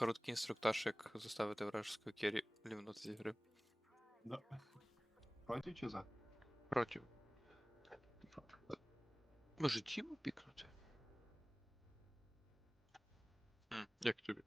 Короткий інструктаж, як заставити вражеского керрі лівнути зі гри. Да. Проти чи за? Проти. Може тіму пікнути? М, Як тобі?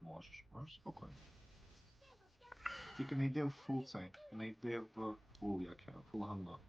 Можеш, можеш спокійно. Тільки не йди в фул цей, не йди в фул, як я, фул гамно.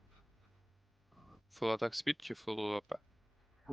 Full attack speed чи full АП?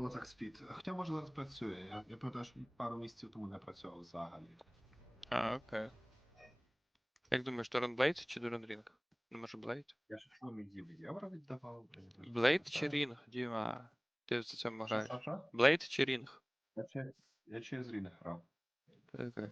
Атак спід. Хоча може зараз працює. Я, я пам'ятаю, що пару місяців тому не працював взагалі. А, окей. Як думаєш, Торрен Блейд чи Дурен Рінг? Ну, може Блейд? Я ж що мені євро віддавав. Блейд чи Рінг, Діма? Ти за цьому граєш. що, що? Блейд чи Рінг? Я, че- я через Рінг грав. Окей.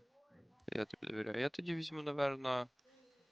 Я тобі довіряю. Я тоді візьму, напевно,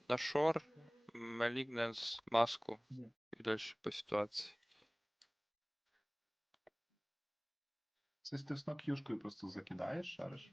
на Шор, Malignance, маску і далі по ситуації. Це ти сно к'юшкою просто закидаєш, шариш.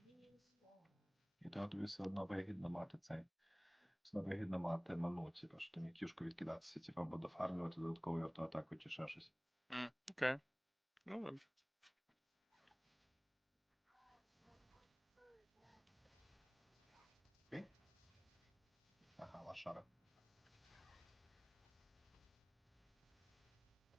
І того тобі все одно вигідно мати цей. Все одно вигідно мати ману, типу, що тобі к'юшку відкидатися, типу, або дофармлювати додаткову автоатаку чи ще щось. Окей. Ну, добре. Окей? Ага, лошара.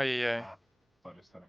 Ай-яй-яй. Сорі, сорі.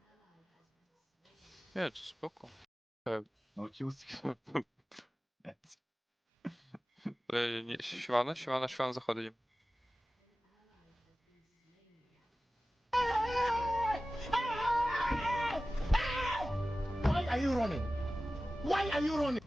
Я тут споку. Наутілус. Е, Швана, Швана, Швана заходить. Why are you running? Why are you running?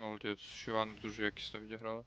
Молодець, Швана дуже якісно відіграла.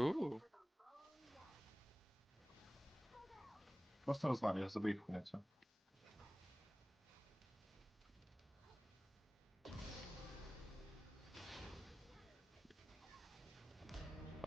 Ууу. Просто розвалює, забий хуйню цю.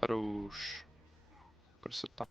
Хорош. Красота.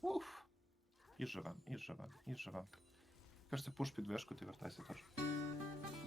Уф. І живем, і живем, і живем. Кажеться, пуш під вишку, ти вертайся теж.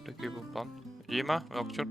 Такий був план. Діма, Ноктюр.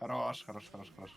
Хорош, хорош, хорош, хорош.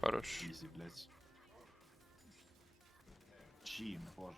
Хорош. Ізі, блядь. Чим, боже.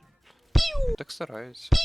Так старається.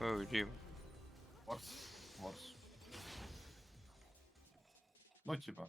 Ой, Дім. Ворс. Ворс. Ну, типа.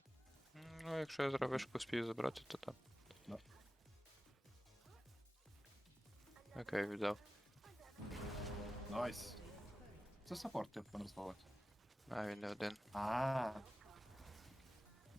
Ну, якщо я зараз вишку спію забрати, то так. Да. Окей, віддав. Найс. Це саппорт, розбавити. А, він не один. А.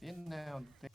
Він не один.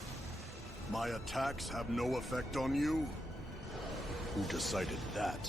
My attacks have no effect on you? Who decided that?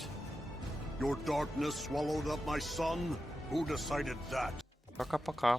Your darkness swallowed up my sun? Who decided that? Пока-пока.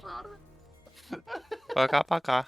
Пока-пока.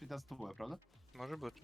Піде з тобою, правда? Може бути.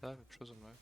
Так, що за мною?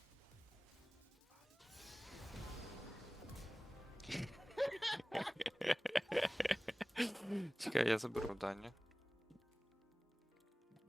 Чекай, я заберу дані.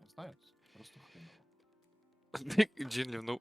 Не знаю, просто хреново. Джин лівнув.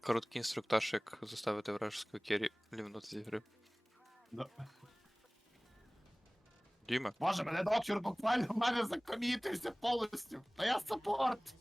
Короткий інструктаж, як заставити вражеского керрі лівнути зі гри. Да. Діма, Боже, мене доктор буквально в мене закомітився повністю. Та я саппорт.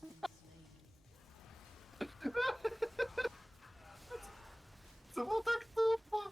Це було так тупо.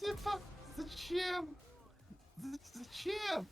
Типа, зачем? Зачем?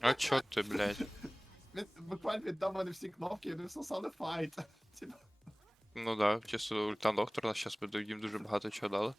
а чо ти, блядь? Буквально віддав мене всі кнопки і не всосали файт. Типа. Ну да, чисто ультан доктор нас зараз їм дуже багато чого дали.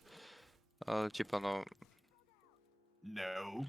Але типа, ну, No.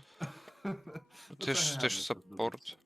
ти ж ти ж саппорт.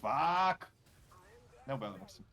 Фак. Не вбили Максим.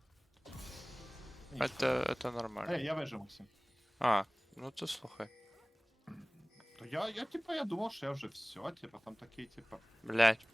Это, это нормально. Ей, я вижив, Максим. А, ну то слухай. То я, я, типа, я думав, що я вже все, типа, там такий, типа, Блять,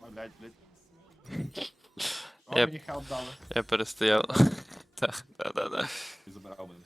а, блядь, блядь. О, Я- мені хелп дали. я перестояв. Так, да, да, да. І забирав мене.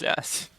Блять.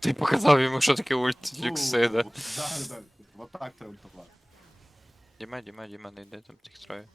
Ти показав йому, що таке ульт Люксида. Ну, Да, да, вот так треба ультувати. Діма, Діма, Діма, не йде там тих троє.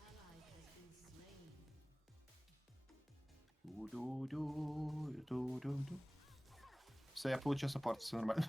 Ду-ду-ду-ду-ду-ду. Все, я получил саппорт, все нормально.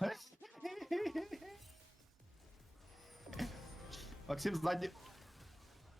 Максим ззаді.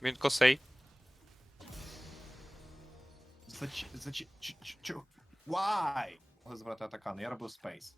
Він косей. Зач... Зач... ч- ч- чо? Why? Могли забрати атакану, я робив Space.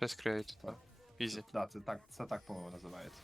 Space Created. Так. Ізі. Да, це так, це так, по-моєму, називається.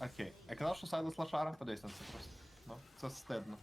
Окей. Я казав, що Сайлас Лошара? Подивись на це просто. Ну, це стидно.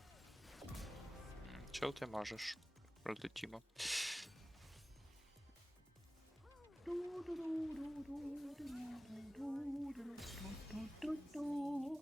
Чел ти можеш. Проти Тіма.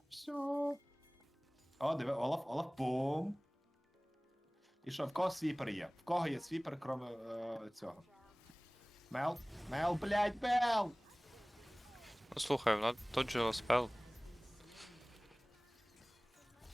Все. О, диви, Олаф, Олаф, бум. І що, в кого свіпер є? В кого є свіпер, крім е, цього? Мел? Мел, блядь, Мел! Ну слухай, вона тот же спел.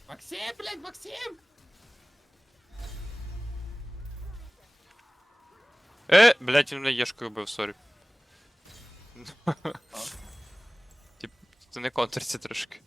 Максим, блядь, Максим! Е, блять, він мене єшкою бив, сорі. Тип, це не контриться трошки.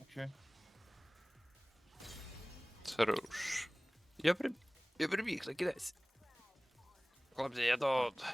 Окей. Хорош. Я при... Я прибіг, накидайся. Хлопці, я тут.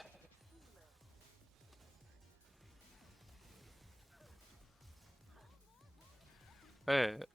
Е,